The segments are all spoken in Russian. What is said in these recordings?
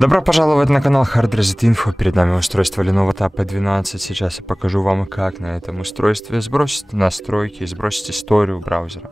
Добро пожаловать на канал Hard Reset Info. Перед нами устройство Lenovo Tab P12. Сейчас я покажу вам, как на этом устройстве сбросить настройки и сбросить историю браузера.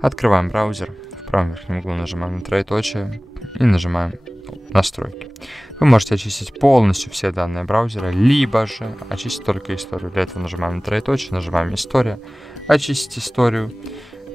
Открываем браузер. В правом верхнем углу нажимаем на троеточие и нажимаем настройки. Вы можете очистить полностью все данные браузера, либо же очистить только историю. Для этого нажимаем на троеточие, нажимаем история, очистить историю,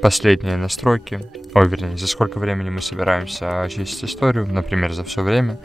последние настройки, ой, вернее, за сколько времени мы собираемся очистить историю, например, за все время,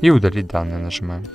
и удалить данные нажимаем.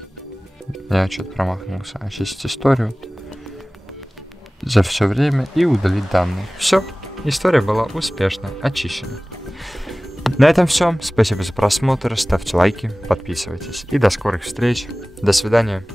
Я что-то промахнулся. Очистить историю за все время и удалить данные. Все, история была успешно очищена. На этом все. Спасибо за просмотр. Ставьте лайки, подписывайтесь. И до скорых встреч. До свидания.